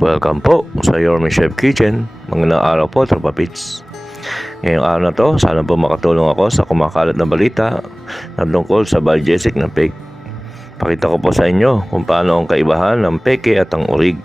Welcome po sa Your Chef Kitchen. Magandang araw po, Tropa Pits. Ngayong araw na to, sana po makatulong ako sa kumakalat na balita na tungkol sa Biogesic na fake. Pakita ko po sa inyo kung paano ang kaibahan ng peke at ang urig.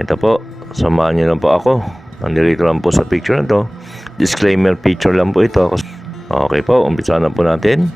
Ito po, samahan niyo lang po ako. Nandito lang po sa picture na to. Disclaimer picture lang po ito. Okay po, umpisa na po natin.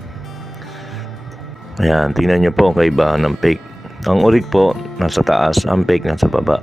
Ayan, tingnan niyo po ang kaibahan ng fake. Ang urig po, nasa taas. Ang fake, nasa baba.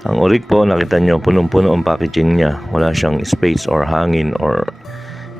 Ang urig po, nakita nyo, punong-puno ang packaging niya. Wala siyang space or hangin or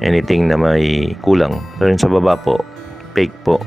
anything na may kulang. Pero yung sa baba po, fake po.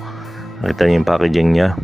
Nakita niyo yung packaging niya.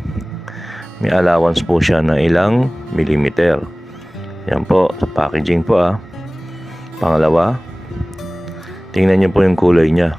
May allowance po siya na ilang millimeter. Yan po, sa packaging po ah. Pangalawa, tingnan niyo po yung kulay niya.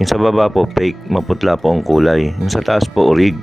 Yung sa baba po, fake, maputla po ang kulay. Yung sa taas po, urig.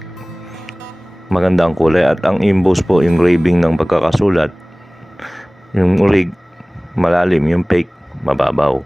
Maganda ang kulay at ang emboss po, yung engraving ng pagkakasulat. Yung urig, malalim. Yung fake, mababaw.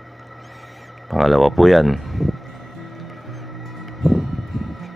Pangalawa po yan.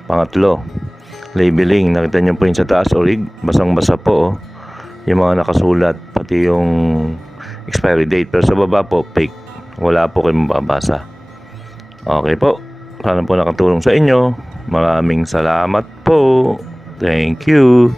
Pangatlo, labeling. Nakita niyo po yung sa taas, urig. Basang-basa po, oh. Yung mga nakasulat, pati yung expiry date. Pero sa baba po, fake. Wala po kayong mababasa. Okay po. Sana po nakatulong sa inyo. Maraming salamat po. Thank you.